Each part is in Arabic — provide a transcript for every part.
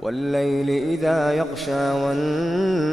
والليل إذا يغشى والنهار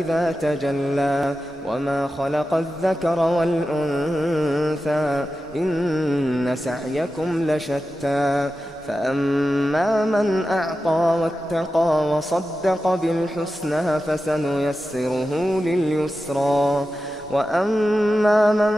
إذا تجلى وما خلق الذكر والأنثى إن سعيكم لشتى فأما من أعطى واتقى وصدق بالحسنى فسنيسره لليسرى وأما من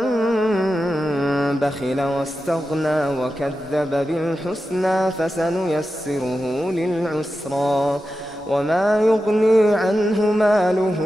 بخل واستغنى وكذب بالحسنى فسنيسره للعسرى وما يغني عنه ماله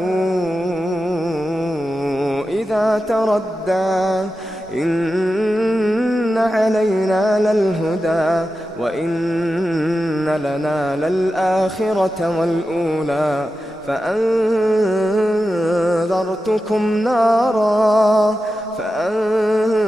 إذا تردى إن علينا للهدى وإن لنا للآخرة والأولى فأنذرتكم نارا فأنذرتكم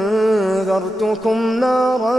نارا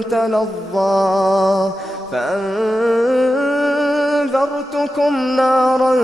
تلظى فأنذرتكم نارا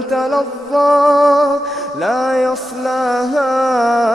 تلظى لا يصلاها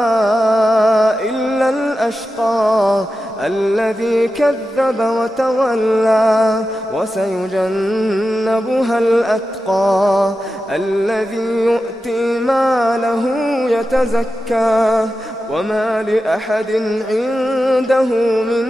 الأشقى الذي كذب وتولى وسيجنبها الأتقى الذي يؤتي ماله يتزكى وما لأحد عنده من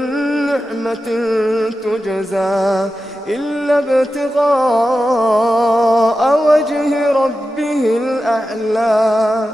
نعمة تجزى إلا ابتغاء وجه ربه الأعلى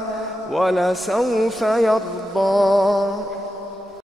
ولسوف يرضى